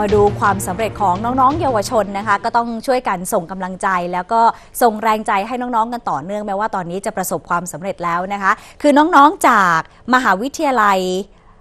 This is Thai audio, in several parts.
มาดูความสำเร็จของน้องๆ เยาวชนนะคะ ก็ต้องช่วยกันส่งกำลังใจ แล้วก็ส่งแรงใจให้น้องๆ กันต่อเนื่องแม้ว่าตอนนี้จะประสบความสำเร็จแล้วนะคะ คือน้องๆ จากมหาวิทยาลัย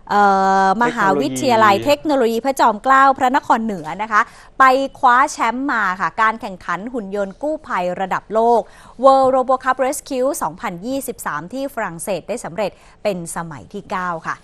เอ่อมหาวิทยาลัยเทคโนโลยีพระจอมเกล้าพระนครเหนือนะคะ ไปคว้าแชมป์มาค่ะ การแข่งขันหุ่นยนต์กู้ภัยระดับโลก World Robo Cup Rescue 2023 ที่ฝรั่งเศสได้สำเร็จเป็นสมัยที่ 9 ค่ะ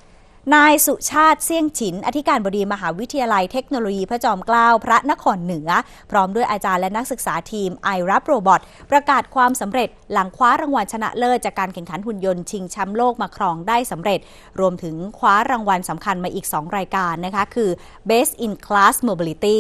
นายสุชาติเสี่ยงฉิน อธิการบดีมหาวิทยาลัยเทคโนโลยีพระจอมเกล้าพระนครเหนือ พร้อมด้วยอาจารย์และนักศึกษาทีม i r a p Robot ประกาศความสำเร็จหลังคว้ารางวัลชนะเลิศจากการแข่งขันหุ่นยนต์ชิงแชมป์โลกมาครองได้สำเร็จ รวมถึงคว้ารางวัลสำคัญมาอีก 2 รายการนะคะคือ Best in Class Mobility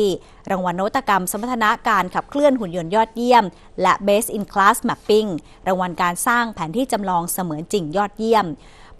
รางวัลนวัตกรรม สมรรถนะการขับเคลื่อนหุ่นยนต์ยอดเยี่ยม และ Best in Class Mapping รางวัลการสร้างแผนที่จำลองเสมือนจริงยอดเยี่ยม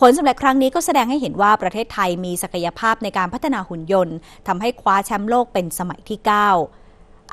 ผลสำเร็จครั้งนี้ก็แสดงให้เห็นว่าประเทศไทยมีศักยภาพในการพัฒนาหุ่นยนต์ทำให้คว้าแชมป์โลกเป็นสมัยที่ 9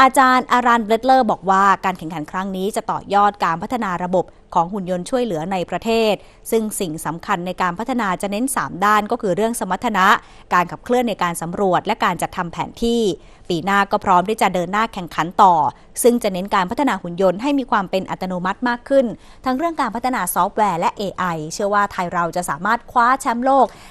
อาจารย์อารันเบลเลอร์บอกว่าการแข่งขันครั้งนี้จะต่อยอดการพัฒนาระบบของหุ่นยนต์ช่วยเหลือในประเทศ ซึ่งสิ่งสำคัญในการพัฒนาจะเน้น 3 ด้านก็คือเรื่องสมรรถนะ การขับเคลื่อนในการสำรวจ และการจัดทำแผนที่ ปีหน้าก็พร้อมที่จะเดินหน้าแข่งขันต่อ ซึ่งจะเน้นการพัฒนาหุ่นยนต์ให้มีความเป็นอัตโนมัติมากขึ้น ทั้งเรื่องการพัฒนาซอฟต์แวร์และ AI เชื่อว่าไทยเราจะสามารถคว้าแชมป์โลก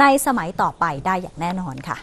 ในสมัยต่อไปได้อย่างแน่นอนค่ะ